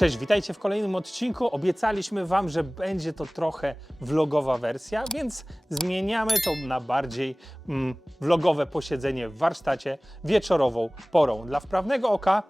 Cześć, witajcie w kolejnym odcinku. Obiecaliśmy Wam, że będzie to trochę vlogowa wersja, więc zmieniamy to na bardziej mm, vlogowe posiedzenie w warsztacie wieczorową porą. Dla wprawnego oka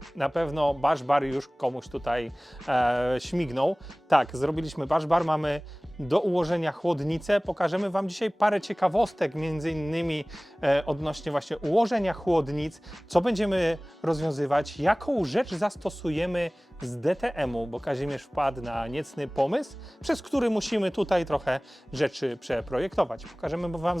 na pewno Bash Bar już komuś tutaj e, śmignął. Tak, zrobiliśmy Bash Bar, mamy do ułożenia chłodnicę. Pokażemy Wam dzisiaj parę ciekawostek, między innymi e, odnośnie właśnie ułożenia chłodnic, co będziemy rozwiązywać, jaką rzecz zastosujemy z DTM-u, bo Kazimierz wpadł na niecny pomysł, przez który musimy tutaj trochę rzeczy przeprojektować. Pokażemy Wam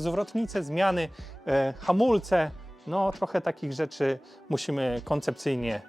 zwrotnice, zmiany, e, hamulce, no trochę takich rzeczy musimy koncepcyjnie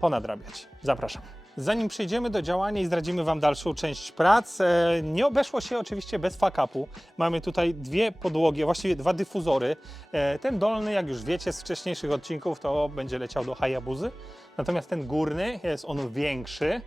ponadrabiać. Zapraszam. Zanim przejdziemy do działania i zdradzimy Wam dalszą część prac, e, nie obeszło się oczywiście bez fakapu. Mamy tutaj dwie podłogi, właściwie dwa dyfuzory. E, Ten dolny, jak już wiecie z wcześniejszych odcinków, to będzie leciał do Hayabuzy. Natomiast ten górny jest on większy,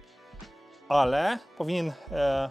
ale powinien, e,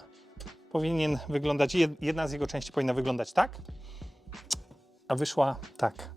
powinien wyglądać, jed- jedna z jego części powinna wyglądać tak, a wyszła tak.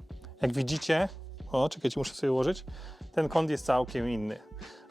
Jak widzicie, o, czekajcie, muszę sobie ułożyć, ten kąt jest całkiem inny.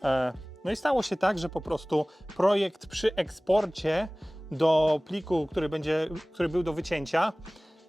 E, no i stało się tak, że po prostu projekt przy eksporcie do pliku, który, będzie, który był do wycięcia,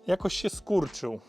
jakoś się skurczył.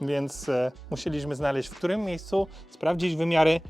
Więc e, musieliśmy znaleźć w którym miejscu, sprawdzić wymiary,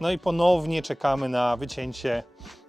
no i ponownie czekamy na wycięcie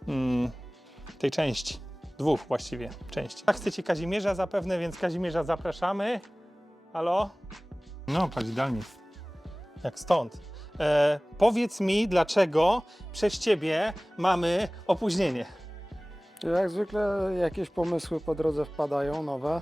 mm, tej części. Dwóch właściwie części. A chcecie Kazimierza zapewne, więc Kazimierza zapraszamy. Halo? No, patrz, idealnie. Jak stąd. E, powiedz mi, dlaczego przez ciebie mamy opóźnienie. Jak zwykle jakieś pomysły po drodze wpadają, nowe.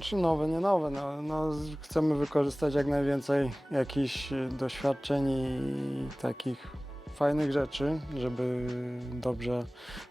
Czy nowe, nie nowe. No, no, chcemy wykorzystać jak najwięcej jakichś doświadczeń i takich fajnych rzeczy, żeby dobrze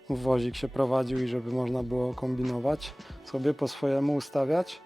wozik się prowadził i żeby można było kombinować, sobie po swojemu ustawiać.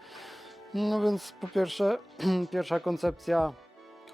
No więc po pierwsze, pierwsza koncepcja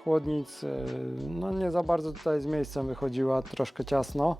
chłodnic no nie za bardzo tutaj z miejscem wychodziła, troszkę ciasno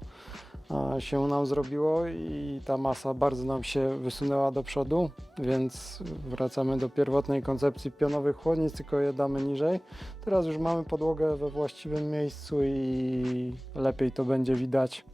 a, się nam zrobiło i ta masa bardzo nam się wysunęła do przodu, więc wracamy do pierwotnej koncepcji pionowych chłodnic, tylko je damy niżej. Teraz już mamy podłogę we właściwym miejscu i lepiej to będzie widać.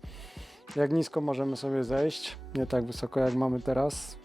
Jak nisko możemy sobie zejść, nie tak wysoko jak mamy teraz,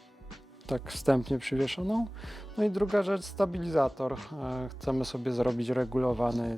tak wstępnie przywieszoną. No i druga rzecz, stabilizator. E, Chcemy sobie zrobić regulowany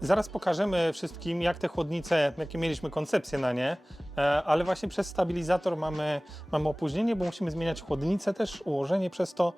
Zaraz pokażemy wszystkim, jak te chłodnice, jakie mieliśmy koncepcje na nie, e, ale właśnie przez stabilizator mamy, mamy opóźnienie, bo musimy zmieniać chłodnicę też, ułożenie przez to,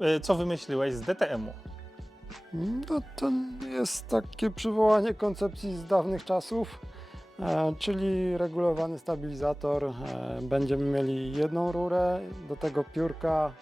e, co wymyśliłeś z DTM-u. No, to jest takie przywołanie koncepcji z dawnych czasów, czyli regulowany stabilizator. E, będziemy mieli jedną rurę, do tego piórka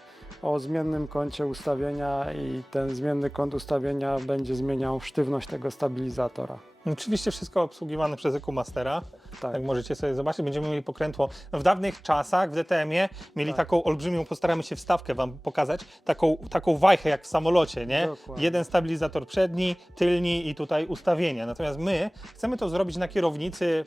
o zmiennym kącie ustawienia i ten zmienny kąt ustawienia będzie zmieniał sztywność tego stabilizatora. Oczywiście wszystko obsługiwane przez EcoMastera. Tak, Jak możecie sobie zobaczyć, będziemy mieli pokrętło. W dawnych czasach w DTM-ie mieli Tak. taką olbrzymią, postaramy się wstawkę Wam pokazać, taką, taką wajchę jak w samolocie, nie? Dokładnie. Jeden stabilizator przedni, tylni i tutaj ustawienia. Natomiast my chcemy to zrobić na kierownicy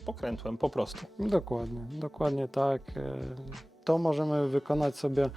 pokrętłem po prostu. dokładnie, dokładnie tak. E, To możemy wykonać sobie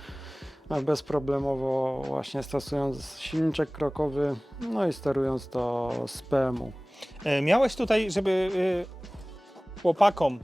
e, bezproblemowo właśnie stosując silniczek krokowy, no i sterując to z PM-u. E, Miałeś tutaj, żeby y, chłopakom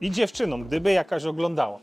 i dziewczynom, gdyby jakaś oglądała,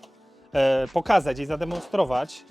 e, pokazać i zademonstrować,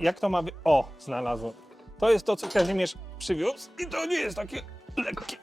jak to ma być. O, znalazłem. To jest to, co Kazimierz przywiózł i to nie jest takie lekkie.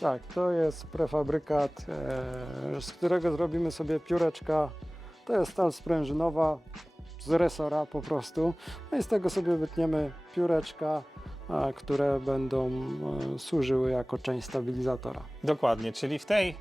Tak, to jest prefabrykat, e, z którego zrobimy sobie pióreczka. To jest stal sprężynowa z resora po prostu. No i z tego sobie wytniemy pióreczka, które będą e, służyły jako część stabilizatora. Dokładnie, czyli w tej.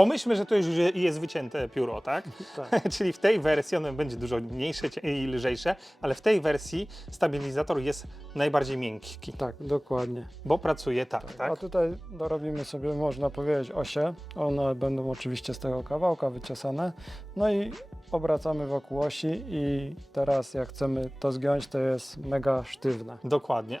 Pomyślmy, że to już jest wycięte pióro, tak? Tak, czyli w tej wersji ono będzie dużo mniejsze i lżejsze, ale w tej wersji stabilizator jest najbardziej miękki, tak, dokładnie. bo pracuje tak, A tak? tutaj dorobimy sobie, można powiedzieć, osie. One będą oczywiście z tego kawałka wyciosane. No i obracamy wokół osi i teraz jak chcemy to zgiąć, to jest mega sztywne. Dokładnie,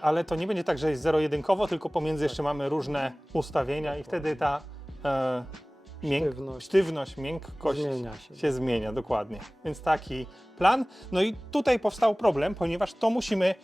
ale to nie będzie tak, że jest zero-jedynkowo, tylko pomiędzy jeszcze mamy różne ustawienia i wtedy ta e, mięk, Sztywność. sztywność, miękkość Zmienia się. się zmienia, dokładnie. Więc taki plan. No i tutaj powstał problem, ponieważ to musimy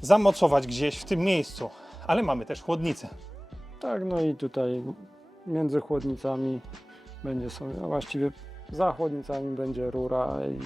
zamocować gdzieś w tym miejscu, ale mamy też chłodnicę. Tak, no i tutaj między chłodnicami będzie sobie, a właściwie za chłodnicami będzie rura i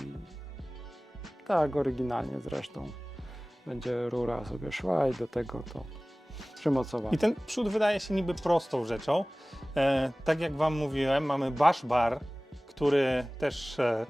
tak oryginalnie zresztą będzie rura sobie szła i do tego to przymocowane. I ten przód wydaje się niby prostą rzeczą. E, tak jak Wam mówiłem, mamy bash bar, który też e,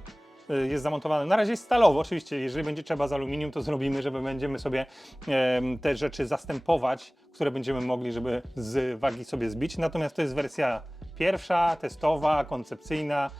e, jest zamontowany. Na razie jest stalowo, oczywiście. Jeżeli będzie trzeba z aluminium, to zrobimy, żeby będziemy sobie e, te rzeczy zastępować, które będziemy mogli, żeby z wagi sobie zbić. Natomiast to jest wersja pierwsza, testowa, koncepcyjna.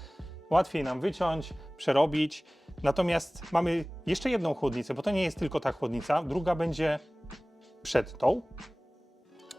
Łatwiej nam wyciąć, przerobić. Natomiast mamy jeszcze jedną chłodnicę, bo to nie jest tylko ta chłodnica. Druga będzie przed tą,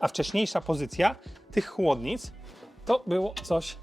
a wcześniejsza pozycja tych chłodnic to było coś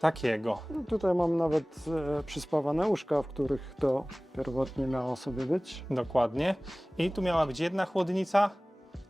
takiego. No tutaj mam nawet e, przyspawane łóżka, w których to pierwotnie miało sobie być. Dokładnie. I tu miała być jedna chłodnica,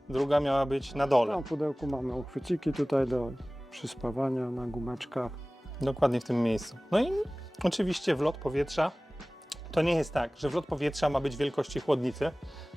druga miała być na Na dole. pudełku mamy uchwyciki tutaj do przyspawania na gumeczkach. Dokładnie w tym miejscu. No i oczywiście wlot powietrza. To nie jest tak, że wlot powietrza ma być wielkości chłodnicy,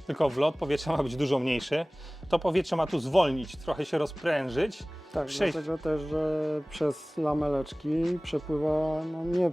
tylko wlot powietrza ma być dużo mniejszy. To powietrze ma tu zwolnić, trochę się rozprężyć. Tak, Przejść. dlatego też, że przez lameleczki przepływa no nie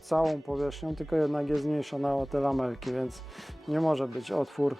całą powierzchnią, tylko jednak jest zmniejszona o te lamelki, więc nie może być otwór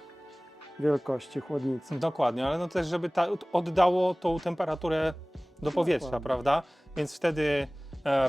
wielkości chłodnicy. Dokładnie, ale no też, żeby ta, oddało tą temperaturę do powietrza, Dokładnie. prawda? Więc wtedy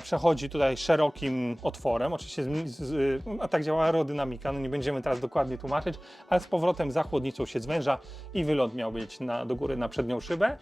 przechodzi tutaj szerokim otworem. Oczywiście, z, z, a tak działa aerodynamika, no nie będziemy teraz dokładnie tłumaczyć, ale z powrotem za chłodnicą się zwęża i wylot miał być na, do góry na przednią szybę.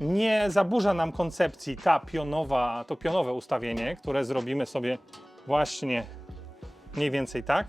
Nie zaburza nam koncepcji ta pionowa, to pionowe ustawienie, które zrobimy sobie właśnie mniej więcej tak.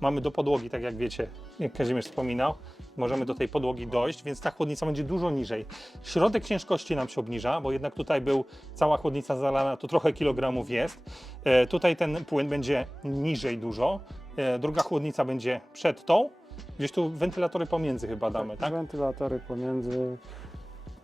Mamy do podłogi, tak jak wiecie, Kazimierz wspominał, możemy do tej podłogi dojść, więc ta chłodnica będzie dużo niżej. Środek ciężkości nam się obniża, bo jednak tutaj był cała chłodnica zalana, to trochę kilogramów jest. E, tutaj ten płyn będzie niżej dużo. E, druga chłodnica będzie przed tą. Gdzieś tu wentylatory pomiędzy chyba damy, tak? Wentylatory pomiędzy.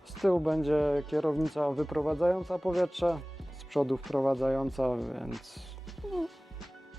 Z tyłu będzie kierownica wyprowadzająca powietrze, z przodu wprowadzająca, więc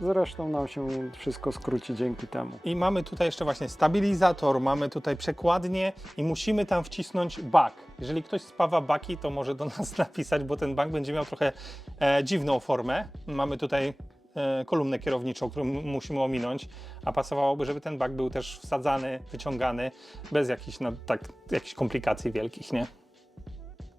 zresztą nam się wszystko skróci dzięki temu. I mamy tutaj jeszcze właśnie stabilizator, mamy tutaj przekładnię i musimy tam wcisnąć bak. Jeżeli ktoś spawa baki, to może do nas napisać, bo ten bak będzie miał trochę e, dziwną formę. Mamy tutaj e, kolumnę kierowniczą, którą musimy ominąć, a pasowałoby, żeby ten bak był też wsadzany, wyciągany, bez jakichś, no, tak, jakichś komplikacji wielkich, nie?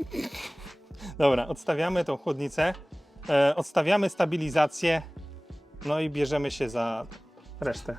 Dobra, odstawiamy tą chłodnicę, odstawiamy stabilizację, no i bierzemy się za resztę.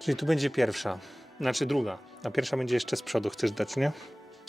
Czyli tu będzie pierwsza, znaczy druga, a pierwsza będzie jeszcze z przodu, chcesz dać, nie?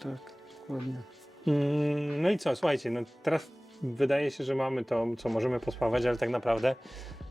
Tak, dokładnie. Mm, No i co, słuchajcie, no teraz wydaje się, że mamy to, co możemy pospawać, ale tak naprawdę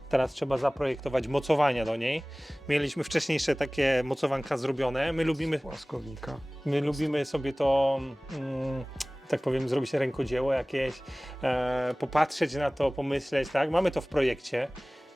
teraz trzeba zaprojektować mocowania do niej. Mieliśmy wcześniejsze takie mocowanka zrobione. My lubimy, Płaskownika. my lubimy sobie to, mm, tak powiem, zrobić rękodzieło jakieś, e, popatrzeć na to, pomyśleć, tak? Mamy to w projekcie.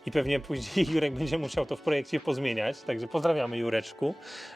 I pewnie później Jurek będzie musiał to w projekcie pozmieniać, także pozdrawiamy Jureczku.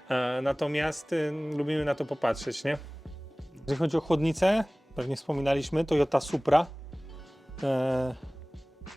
E, natomiast y, lubimy na to popatrzeć, nie? Jeżeli chodzi o chłodnicę, pewnie wspominaliśmy, Toyota Supra. E,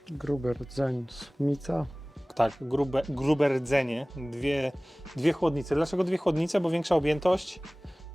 Gruber Zeń Smica. tak, grube, grube rdzenie, dwie, dwie chłodnice. Dlaczego dwie chłodnice? Bo większa objętość.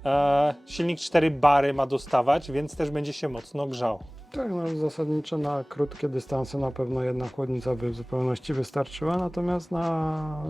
E, silnik 4 bary ma dostawać, więc też będzie się mocno grzał. Tak, no zasadniczo na krótkie dystanse na pewno jedna chłodnica by w zupełności wystarczyła, natomiast na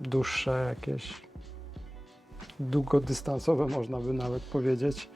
dłuższe jakieś długodystansowe można by nawet powiedzieć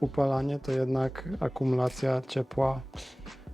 upalanie, to jednak akumulacja ciepła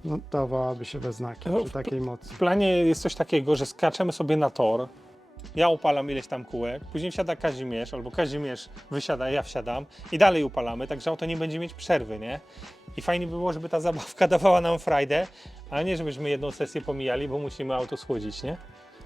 no, dawałaby się we znaki No, przy w- takiej mocy. W planie jest coś takiego, że skaczemy sobie na tor ja upalam ileś tam kółek, później wsiada Kazimierz, albo Kazimierz wysiada, ja wsiadam i dalej upalamy, także auto nie będzie mieć przerwy, nie? I fajnie by było, żeby ta zabawka dawała nam frajdę, a nie żebyśmy jedną sesję pomijali, bo musimy auto schłodzić, nie?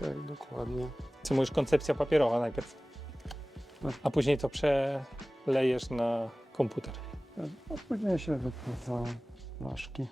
Tak, dokładnie. Co mówisz, koncepcja papierowa najpierw, Tak. a później to przelejesz na komputer. A później się wypływają flaszki.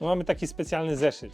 No mamy taki specjalny zeszyt.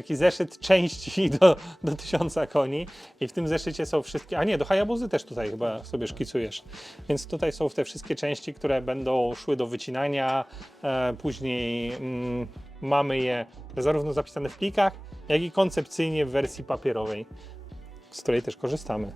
Taki zeszyt części do, do tysiąca koni i w tym zeszycie są wszystkie, a nie, do Hayabuzy też tutaj chyba sobie szkicujesz. Więc tutaj są te wszystkie części, które będą szły do wycinania, e, później mm, mamy je zarówno zapisane w plikach, jak i koncepcyjnie w wersji papierowej, z której też korzystamy.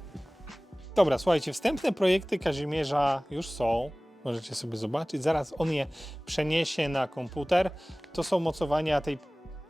Dobra, słuchajcie, wstępne projekty Kazimierza już są. Możecie sobie zobaczyć. Zaraz on je przeniesie na komputer. To są mocowania tej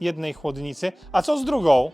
jednej chłodnicy. A co z drugą?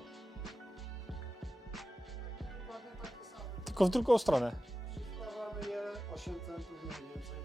Tylko w drugą stronę. Przyspawamy je 8 centów mniej więcej.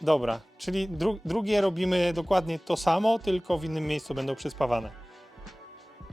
Dobra, czyli dru drugie robimy dokładnie to samo, tylko w innym miejscu będą przyspawane.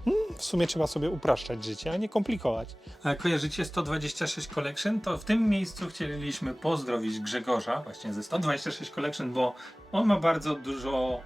Hmm, w sumie trzeba sobie upraszczać życie, a nie komplikować. A kojarzycie 126 Collection? To w tym miejscu chcieliśmy pozdrowić Grzegorza właśnie ze 126 Collection, bo on ma bardzo dużo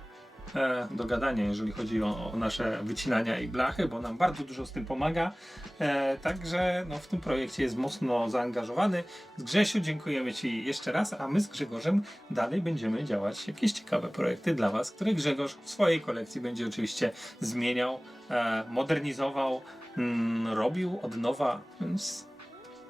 e, do gadania, jeżeli chodzi o, o nasze wycinania i blachy, bo nam bardzo dużo z tym pomaga. E, także no, w tym projekcie jest mocno zaangażowany. Z Grzesiu dziękujemy Ci jeszcze raz, a my z Grzegorzem dalej będziemy działać jakieś ciekawe projekty dla Was, które Grzegorz w swojej kolekcji będzie oczywiście zmieniał, e, modernizował, mm, robił od nowa, więc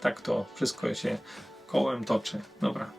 tak to wszystko się kołem toczy. Dobra.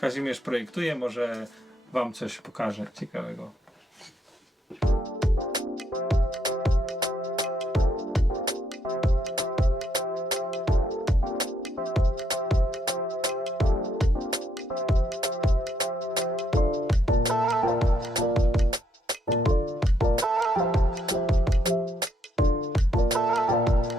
Kazimierz projektuje, może Wam coś pokaże ciekawego.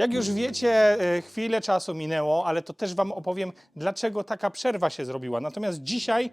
Jak już wiecie, e, chwilę czasu minęło, ale to też Wam opowiem, dlaczego taka przerwa się zrobiła. Natomiast dzisiaj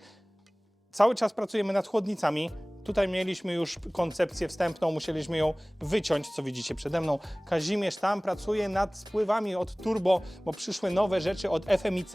cały czas pracujemy nad chłodnicami. Tutaj mieliśmy już koncepcję wstępną, musieliśmy ją wyciąć, co widzicie przede mną. Kazimierz tam pracuje nad spływami od turbo, bo przyszły nowe rzeczy od FMIC,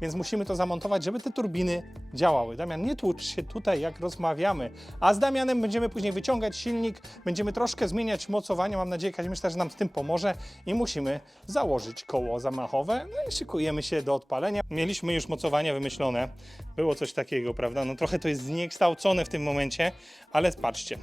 więc musimy to zamontować, żeby te turbiny działały. Damian, nie tłucz się tutaj, jak rozmawiamy. A z Damianem będziemy później wyciągać silnik, będziemy troszkę zmieniać mocowanie. Mam nadzieję, Kazimierz też nam z tym pomoże i musimy założyć koło zamachowe. No i szykujemy się do odpalenia. Mieliśmy już mocowania wymyślone. Było coś takiego, prawda? No trochę to jest zniekształcone w tym momencie, ale patrzcie.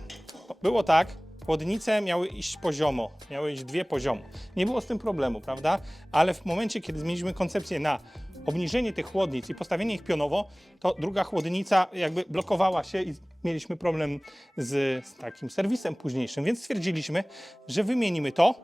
Było tak, chłodnice miały iść poziomo, miały iść dwie poziomo. Nie było z tym problemu, prawda? Ale w momencie, kiedy zmieniliśmy koncepcję na obniżenie tych chłodnic i postawienie ich pionowo, to druga chłodnica jakby blokowała się i mieliśmy problem z, z takim serwisem późniejszym, więc stwierdziliśmy, że wymienimy to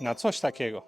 na coś takiego.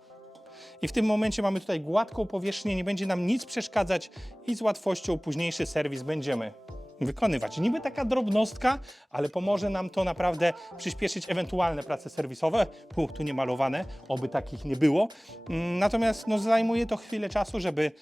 I w tym momencie mamy tutaj gładką powierzchnię, nie będzie nam nic przeszkadzać i z łatwością późniejszy serwis będziemy wykonywać. Niby taka drobnostka, ale pomoże nam to naprawdę przyspieszyć ewentualne prace serwisowe. Pu, tu nie malowane, oby takich nie było. Mm, Natomiast no, zajmuje to chwilę czasu, żeby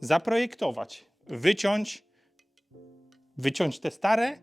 zaprojektować, wyciąć, wyciąć te stare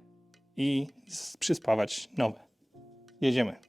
i przyspawać nowe. Jedziemy.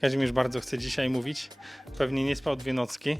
Kazimierz bardzo chce dzisiaj mówić. Pewnie nie spał dwie nocki,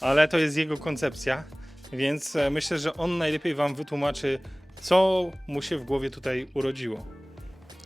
ale to jest jego koncepcja, więc e, myślę, że on najlepiej Wam wytłumaczy, co mu się w głowie tutaj urodziło.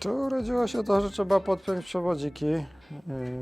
Tu urodziło się to, że trzeba podpiąć przewodziki, yy,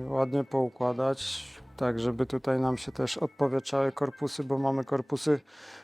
ładnie poukładać, tak żeby tutaj nam się też odpowietrzały korpusy, bo mamy korpusy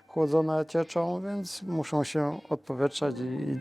chłodzone cieczą, więc muszą się odpowietrzać i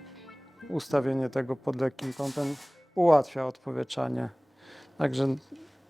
ustawienie tego pod lekkim kątem ułatwia odpowietrzanie. Także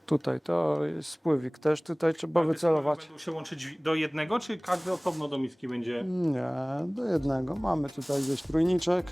tutaj to jest spływik też tutaj trzeba wycelować. Będą się łączyć do jednego, czy każdy osobno do miski będzie? Nie, do jednego. Mamy tutaj gdzieś trójniczek.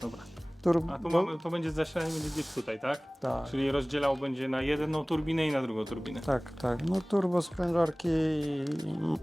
Dobra. Turbo, A tu mamy, to będzie zasilanie będzie gdzieś tutaj, tak? tak, Czyli rozdzielał będzie na jedną turbinę i na drugą turbinę. tak, tak. No turbo sprężarki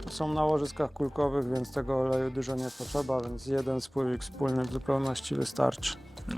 są na łożyskach kulkowych, więc tego oleju dużo nie potrzeba, więc jeden spływik wspólny w zupełności wystarczy.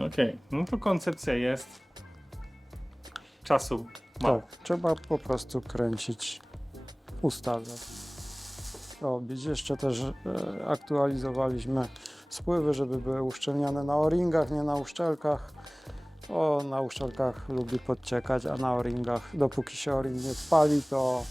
Okej, no to koncepcja jest. Czasu mało. Tak, trzeba po prostu kręcić, ustawiać, robić. Jeszcze też e, aktualizowaliśmy spływy, żeby były uszczelniane na o-ringach, nie na uszczelkach. O, na uszczelkach lubi podciekać, a na o-ringach, dopóki się o-ring nie spali, to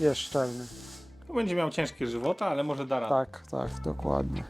jest szczelny. To będzie miał ciężkie żywota, ale może da radę. Tak, tak, dokładnie.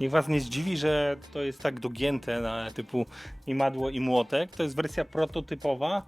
Niech was nie zdziwi, że to jest tak dogięte na typu i madło i młotek. To jest wersja prototypowa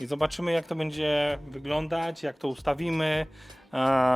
i zobaczymy jak to będzie wyglądać, jak to ustawimy,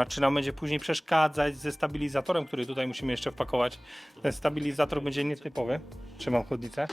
czy nam będzie później przeszkadzać ze stabilizatorem, który tutaj musimy jeszcze wpakować. Ten stabilizator będzie nietypowy, trzymam chłodnicę,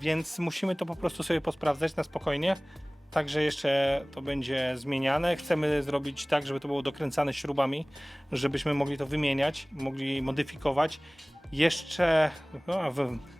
więc musimy to po prostu sobie posprawdzać na spokojnie. Także jeszcze to będzie zmieniane. Chcemy zrobić tak, żeby to było dokręcane śrubami, żebyśmy mogli to wymieniać, mogli modyfikować. Jeszcze no,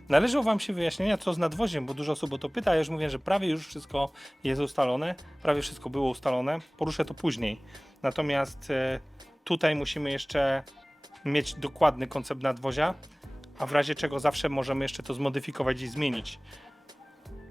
należą Wam się wyjaśnienia, co z nadwoziem, bo dużo osób o to pyta. Ja już mówię, że prawie już wszystko jest ustalone, prawie wszystko było ustalone. Poruszę to później. Natomiast e, tutaj musimy jeszcze mieć dokładny koncept nadwozia, a w razie czego zawsze możemy jeszcze to zmodyfikować i zmienić.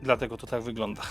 Dlatego to tak wygląda.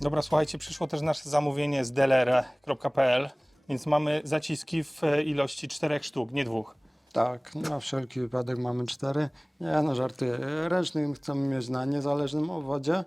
Dobra, słuchajcie, przyszło też nasze zamówienie z dlr.pl, więc mamy zaciski w e, ilości czterech sztuk, nie dwóch. Tak, na wszelki wypadek mamy cztery. Nie no, żartuję. Ręczny chcemy mieć na niezależnym obwodzie.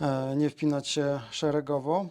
E, Nie wpinać się szeregowo.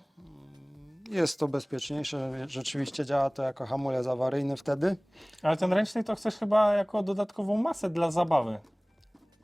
Jest to bezpieczniejsze. Rzeczywiście działa to jako hamulec awaryjny wtedy. Ale ten ręczny to chcesz chyba jako dodatkową masę dla zabawy.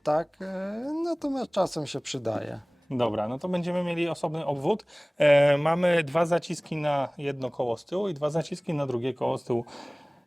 Tak, e, natomiast czasem się przydaje. Dobra, no to będziemy mieli osobny obwód. E, mamy dwa zaciski na jedno koło z tyłu i dwa zaciski na drugie koło z tyłu.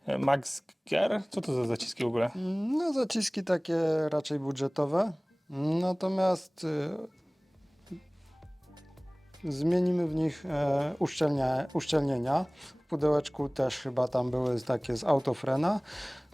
E, Max Gear? Co to za zaciski w ogóle? No, zaciski takie raczej budżetowe. Natomiast y, zmienimy w nich e, uszczelnia, uszczelnienia. W pudełeczku też chyba tam były takie z autofrena.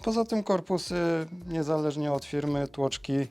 Poza tym korpusy, niezależnie od firmy, tłoczki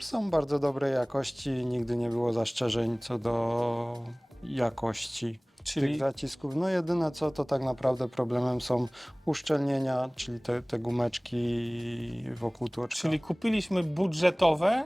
są bardzo dobrej jakości. Nigdy nie było zastrzeżeń co do jakości Czyli tych zacisków. No jedyne co to tak naprawdę problemem są uszczelnienia, czyli te, te gumeczki wokół tłoczka. Czyli kupiliśmy budżetowe,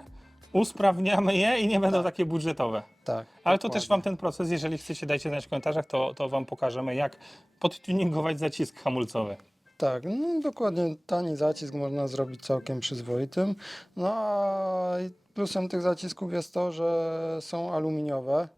usprawniamy je i nie będą takie budżetowe. tak. Ale to dokładnie. też Wam ten proces, jeżeli chcecie, dajcie znać w komentarzach, to, to Wam pokażemy, jak podtuningować zacisk hamulcowy. Tak, no dokładnie tani zacisk można zrobić całkiem przyzwoitym. No a plusem tych zacisków jest to, że są aluminiowe,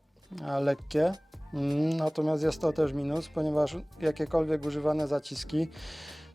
lekkie. Mm, Natomiast jest to też minus, ponieważ jakiekolwiek używane zaciski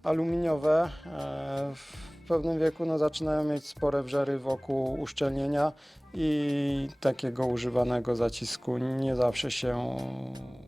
aluminiowe e, w pewnym wieku no, zaczynają mieć spore wrzery wokół uszczelnienia i takiego używanego zacisku nie zawsze się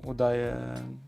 udaje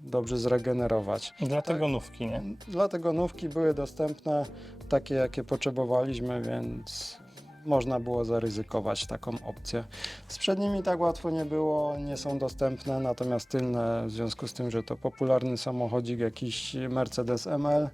dobrze zregenerować. Dlatego nówki, nie? Dlatego nówki były dostępne, takie jakie potrzebowaliśmy, więc można było zaryzykować taką opcję. Z przednimi tak łatwo nie było, nie są dostępne, natomiast tylne, w związku z tym, że to popularny samochodzik, jakiś Mercedes ML,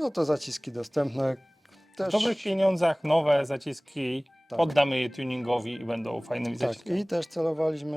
no to zaciski dostępne. W Też, dobrych pieniądzach nowe zaciski, Tak. poddamy je tuningowi i będą fajnymi tak, zaciskami. I też celowaliśmy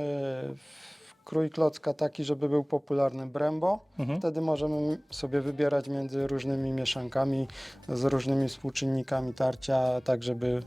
w krój klocka taki, żeby był popularny Brembo. Mhm. Wtedy możemy sobie wybierać między różnymi mieszankami z różnymi współczynnikami tarcia, tak żeby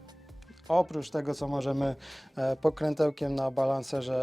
oprócz tego, co możemy e, pokrętełkiem na balancerze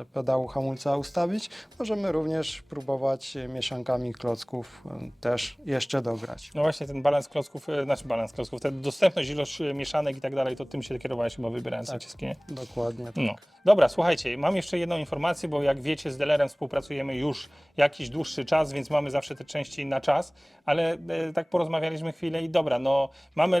e, pedału hamulca ustawić, możemy również próbować mieszankami klocków e, też jeszcze dograć. No właśnie, ten balans klocków, znaczy balans klocków, ta dostępność, ilość mieszanek i tak dalej, to tym się kierowałeś chyba wybierając Tak. nie? Dokładnie. tak. No. Dobra, słuchajcie, mam jeszcze jedną informację, bo jak wiecie, z dealerem współpracujemy już jakiś dłuższy czas, więc mamy zawsze te części na czas, ale e, tak porozmawialiśmy chwilę i dobra, no mamy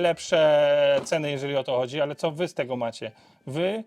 lepsze ceny, jeżeli o to chodzi, ale co wy z tego macie? Wy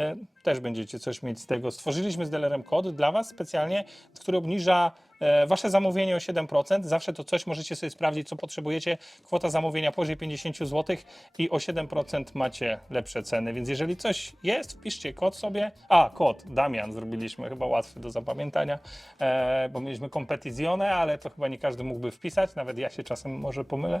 też będziecie coś mieć z tego. Stworzyliśmy z dealerem kod dla was specjalnie, który obniża e, wasze zamówienie o 7%. Zawsze to coś możecie sobie sprawdzić, co potrzebujecie. Kwota zamówienia powyżej 50 zł i o 7% macie lepsze ceny. Więc jeżeli coś jest, wpiszcie kod sobie. A, kod Damian zrobiliśmy, chyba łatwy do zapamiętania, e, bo mieliśmy competizione, ale to chyba nie każdy mógłby wpisać, nawet ja się czasem może pomylę.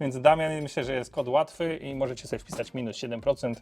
Więc Damian, myślę, że jest kod łatwy i możecie sobie wpisać minus 7%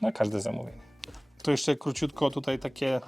na każde zamówienie. Tu jeszcze króciutko tutaj takie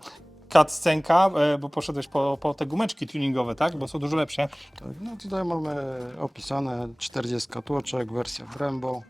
cutscenka, e, bo poszedłeś po, po te gumeczki tuningowe, tak? Bo są dużo lepsze. Tak, no tutaj mamy opisane 40 tłoczek, wersja Brembo.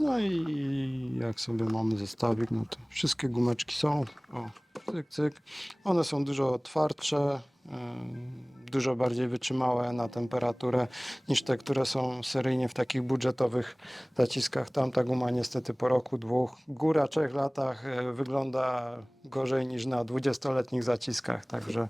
No i jak sobie mamy zestawik, no to wszystkie gumeczki są. O, cyk, cyk. One są dużo twardsze, ym, dużo bardziej wytrzymałe na temperaturę niż te, które są seryjnie w takich budżetowych zaciskach. Tamta guma niestety po roku, dwóch, góra, trzech latach e, wygląda gorzej niż na 20-letnich zaciskach, także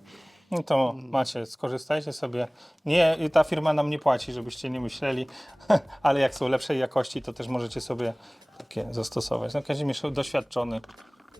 No to macie, skorzystajcie sobie. Nie, ta firma nam nie płaci, żebyście nie myśleli, ale jak są lepszej jakości, to też możecie sobie takie zastosować. No Kazimierz doświadczony,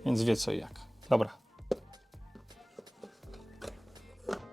więc wie co i jak. Dobra.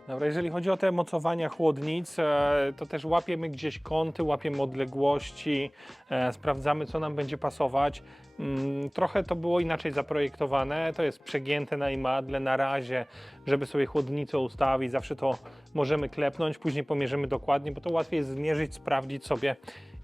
Dobra, jeżeli chodzi o te mocowania chłodnic, e, to też łapiemy gdzieś kąty, łapiemy odległości, e, sprawdzamy, co nam będzie pasować. Mm, Trochę to było inaczej zaprojektowane, to jest przegięte na imadle na razie, żeby sobie chłodnicę ustawić, zawsze to możemy klepnąć, później pomierzymy dokładnie, bo to łatwiej jest zmierzyć, sprawdzić sobie,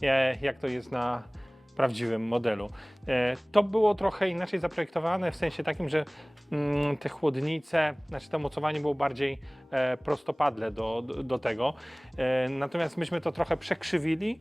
e, jak to jest na prawdziwym modelu. E, To było trochę inaczej zaprojektowane, w sensie takim, że mm, te chłodnice, znaczy to mocowanie było bardziej e, prostopadle do, do, tego. E, natomiast myśmy to trochę przekrzywili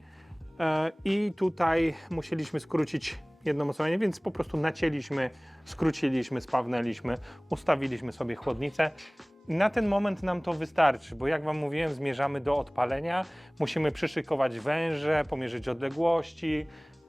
i tutaj musieliśmy skrócić jedno mocowanie, więc po prostu nacięliśmy, skróciliśmy, spawnęliśmy, ustawiliśmy sobie chłodnicę. Na ten moment nam to wystarczy, bo jak Wam mówiłem, zmierzamy do odpalenia. Musimy przyszykować węże, pomierzyć odległości,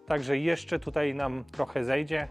także jeszcze tutaj nam trochę zejdzie,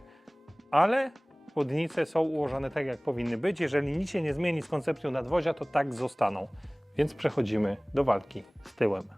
ale chłodnice są ułożone tak, jak powinny być. Jeżeli nic się nie zmieni z koncepcją nadwozia, to tak zostaną. Więc przechodzimy do walki z tyłem.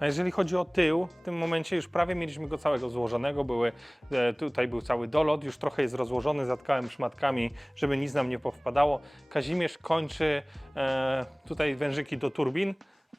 A jeżeli chodzi o tył, w tym momencie już prawie mieliśmy go całego złożonego. Były, e, tutaj był cały dolot, już trochę jest rozłożony, zatkałem szmatkami, żeby nic nam nie powpadało. Kazimierz kończy e, tutaj wężyki do turbin.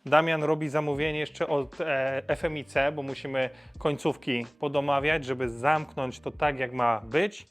Damian robi zamówienie jeszcze od e, FMIC, bo musimy końcówki podomawiać, żeby zamknąć to tak, jak ma być.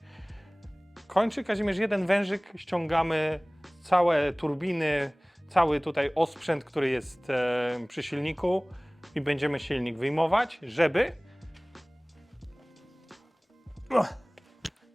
Kończy Kazimierz jeden wężyk, ściągamy całe turbiny, cały tutaj osprzęt, który jest e, przy silniku i będziemy silnik wyjmować, żeby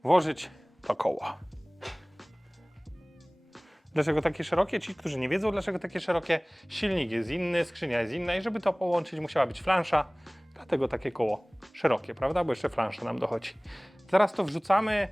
włożyć to koło. Dlaczego takie szerokie? Ci, którzy nie wiedzą, dlaczego takie szerokie, silnik jest inny, skrzynia jest inna i żeby to połączyć, musiała być flansza, dlatego takie koło szerokie, prawda? Bo jeszcze flansza nam dochodzi. Zaraz to wrzucamy,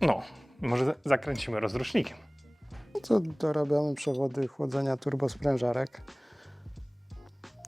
no, może za- zakręcimy rozrusznikiem. No to dorabiamy przewody chłodzenia turbosprężarek.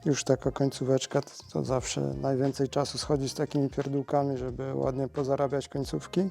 Już taka końcóweczka to zawsze najwięcej czasu schodzi z takimi pierdółkami, żeby ładnie pozarabiać końcówki.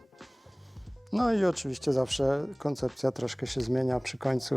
No i oczywiście zawsze koncepcja troszkę się zmienia przy końcu,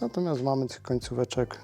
natomiast mamy tych końcóweczek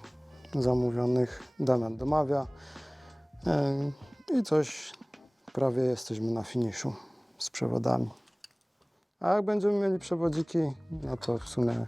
zamówionych, Damian domawia i coś prawie jesteśmy na finiszu z przewodami. A jak będziemy mieli przewodziki, no to w sumie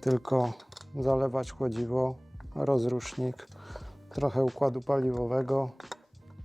tylko zalewać chłodziwo, rozrusznik, trochę układu paliwowego,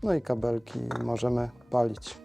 no i kabelki możemy palić.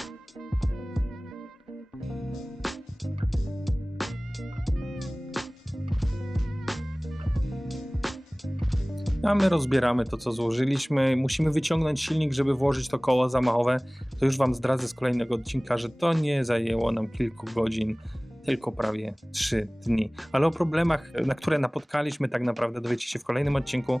A my rozbieramy to, co złożyliśmy. Musimy wyciągnąć silnik, żeby włożyć to koło zamachowe. To już Wam zdradzę z kolejnego odcinka, że to nie zajęło nam kilku godzin, tylko prawie 3 dni. Ale o problemach, na które napotkaliśmy, tak naprawdę dowiecie się w kolejnym odcinku.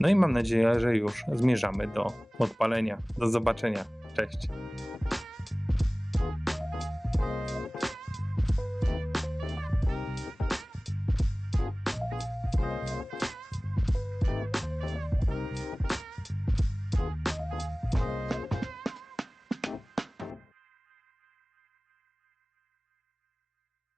No i mam nadzieję, że już zmierzamy do odpalenia. Do zobaczenia. Cześć.